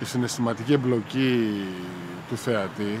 Η συναισθηματική εμπλοκή του θεατή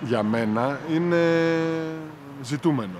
για μένα είναι ζητούμενο.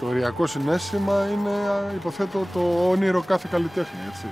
Το οριακό συνέστημα είναι, υποθέτω, το όνειρο κάθε καλλιτέχνη, έτσι.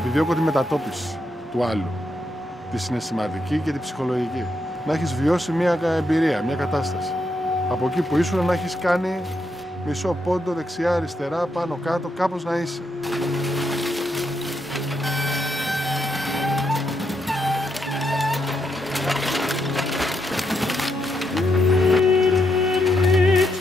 Επιδιώκω τη μετατόπιση του άλλου, τη συναισθηματική και τη ψυχολογική. Να έχεις βιώσει μια εμπειρία, μια κατάσταση. Από εκεί που ήσουν να έχεις κάνει μισό πόντο, δεξιά, αριστερά, πάνω, κάτω, κάπως να είσαι.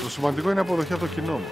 Το σημαντικό είναι η αποδοχή από το κοινό μου.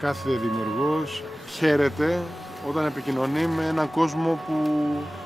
Κάθε δημιουργός χαίρεται όταν επικοινωνεί με έναν κόσμο που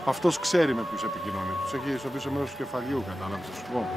αυτός ξέρει με ποιους επικοινωνεί. Τους έχει στο πίσω μέρος του κεφαλιού, κατάλαβες, θα σου πω.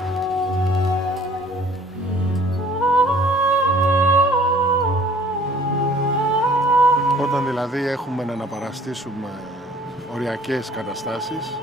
Όταν δηλαδή έχουμε να αναπαραστήσουμε οριακές καταστάσεις,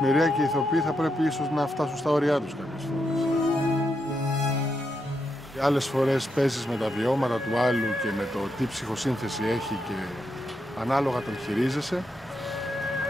μεριά και οι ηθοποιοί θα πρέπει ίσως να φτάσουν στα όρια τους κάποιες φορές. Άλλες φορές παίζεις με τα βιώματα του άλλου και με το τι ψυχοσύνθεση έχει και ανάλογα τον χειρίζεσαι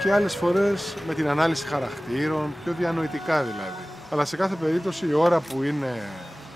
και άλλες φορές με την ανάλυση χαρακτήρων, πιο διανοητικά δηλαδή. Αλλά σε κάθε περίπτωση η ώρα που είναι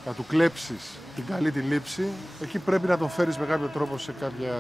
να του κλέψεις την καλή τη λήψη, εκεί πρέπει να τον φέρεις με κάποιο τρόπο σε κάποια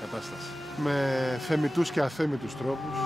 κατάσταση. Με θεμητούς και αθέμητους τρόπους.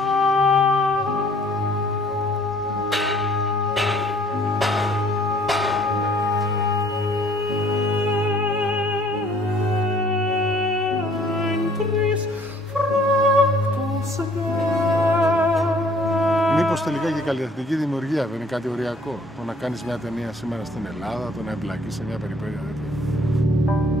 Μήπως τελικά και η καλλιτεχνική δημιουργία δεν είναι κάτι οριακό. Το να κάνεις μια ταινία σήμερα στην Ελλάδα, το να εμπλακείς σε μια περιπέτεια τέτοια.